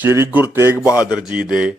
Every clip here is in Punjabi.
ਸ੍ਰੀ ਗੁਰੂ ਤੇਗ ਬਹਾਦਰ ਜੀ ਦੇ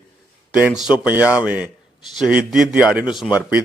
350ਵੇਂ ਸ਼ਹੀਦੀ ਦਿਹਾੜੇ ਨੂੰ ਸਮਰਪਿਤ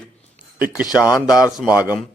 ਇੱਕ ਸ਼ਾਨਦਾਰ ਸਮਾਗਮ,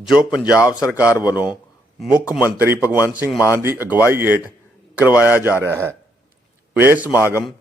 ਜੋ ਪੰਜਾਬ ਸਰਕਾਰ ਵੱਲੋਂ ਮੁੱਖ ਮੰਤਰੀ ਭਗਵੰਤ ਸਿੰਘ ਮਾਨ ਦੀ ਅਗਵਾਈ ਹੇਠ ਕਰਵਾਇਆ ਜਾ ਰਿਹਾ ਹੈ। ਇਹ ਸਮਾਗਮ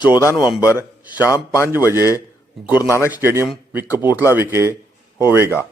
14 ਨਵੰਬਰ ਸ਼ਾਮ 5 ਵਜੇ ਗੁਰੂ ਨਾਨਕ ਸਟੇਡੀਅਮ ਵਿਖ ਕਪੂਰਥਲਾ ਵਿਖੇ ਹੋਵੇਗਾ।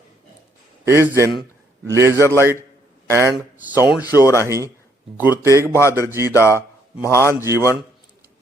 ਇਸ ਦਿਨ laser light and sound show ਰਾਹੀਂ ਗੁਰੂ ਤੇਗ ਬਹਾਦਰ ਜੀ ਦਾ ਮਹਾਨ ਜੀਵਨ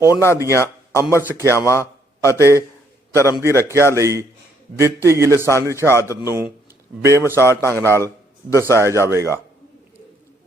ਉਹਨਾਂ ਦੀਆਂ ਅਮਰ ਸਿੱਖਿਆਵਾਂ ਅਤੇ ਧਰਮ ਦੀ ਰੱਖਿਆ ਲਈ ਦਿੱਤੀ ਗਈ ਲਸਾਨੀ ਸ਼ਹਾਦਤ ਨੂੰ ਬੇਮਿਸਾਲ ਢੰਗ ਨਾਲ ਦਰਸਾਇਆ ਜਾਵੇਗਾ।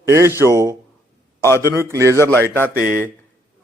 ਇਹ ਸ਼ੋਅ ਆਧੁਨਿਕ ਲੇਜ਼ਰ ਲਾਈਟਾਂ ਤੇ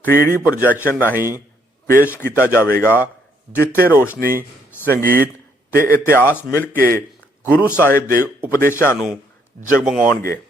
3D ਪ੍ਰੋਜੈਕਸ਼ਨ ਰਾਹੀਂ ਪੇਸ਼ ਕੀਤਾ ਜਾਵੇਗਾ, ਜਿੱਥੇ ਰੋਸ਼ਨੀ, ਸੰਗੀਤ ਤੇ ਇਤਿਹਾਸ ਮਿਲ ਕੇ ਗੁਰੂ ਸਾਹਿਬ ਦੇ ਉਪਦੇਸ਼ਾਂ ਨੂੰ ਜਗਮਗਾਉਣਗੇ।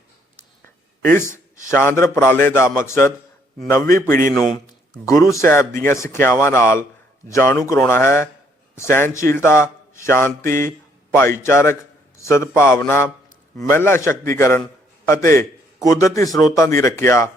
ਇਸ ਸ਼ਾਨਦਾਰ ਉਪਰਾਲੇ ਦਾ ਮਕਸਦ ਨਵੀਂ ਪੀੜ੍ਹੀ ਨੂੰ ਗੁਰੂ ਸਾਹਿਬ ਦੀਆਂ ਸਿੱਖਿਆਵਾਂ ਨਾਲ ਜਾਣੂ ਕਰਾਉਣਾ ਹੈ। ਸਹਿਨਸ਼ੀਲਤਾ ਸ਼ਾਂਤੀ, ਭਾਈਚਾਰਕ ਸਦਭਾਵਨਾ, ਮਹਿਲਾ ਸ਼ਕਤੀਕਰਨ ਅਤੇ ਕੁਦਰਤੀ ਸਰੋਤਾਂ ਦੀ ਰੱਖਿਆ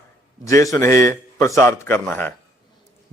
ਜੇ ਸੁਨੇਹੇ ਪ੍ਰਸਾਰਿਤ ਕਰਨਾ ਹੈ।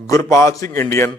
ਗੁਰਪਾਲ ਸਿੰਘ ਇੰਡੀਅਨ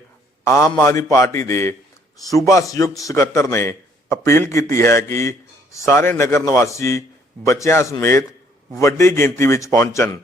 ਆਮ ਆਦਮੀ ਪਾਰਟੀ ਦੇ ਸੂਬਾ ਸੰਯੁਕਤ ਸਕੱਤਰ ਨੇ ਅਪੀਲ ਕੀਤੀ ਹੈ ਕਿ ਸਾਰੇ ਨਗਰ ਨਿਵਾਸੀ ਬੱਚਿਆਂ ਸਮੇਤ ਵੱਡੀ ਗਿਣਤੀ ਵਿੱਚ ਪਹੁੰਚਣ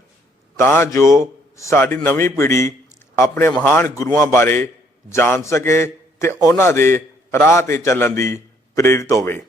ਤਾਂ ਜੋ ਸਾਡੀ ਨਵੀਂ ਪੀੜ੍ਹੀ ਆਪਣੇ ਮਹਾਨ ਗੁਰੂਆਂ ਬਾਰੇ ਜਾਣ ਸਕੇ ਤੇ ਉਹਨਾਂ ਦੇ ਰਾਹ ਤੇ ਚੱਲਣ ਦੀ ਪ੍ਰੇਰਿਤ ਹੋਵੇ।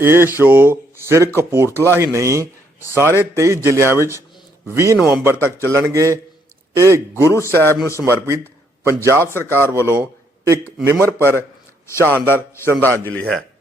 ਇਹ ਸ਼ੋਅ ਸਿਰ ਕਪੂਰਥਲਾ ਹੀ ਨਹੀਂ, ਸਾਰੇ 23 ਜ਼ਿਲ੍ਹਿਆਂ ਵਿੱਚ 20 ਨਵੰਬਰ ਤੱਕ ਚੱਲਣਗੇ। ਇਹ ਗੁਰੂ ਸਾਹਿਬ ਨੂੰ ਸਮਰਪਿਤ ਪੰਜਾਬ ਸਰਕਾਰ ਵੱਲੋਂ ਇੱਕ ਨਿਮਰ ਪਰ ਸ਼ਾਨਦਾਰ ਸ਼ਰਧਾਂਜਲੀ ਹੈ।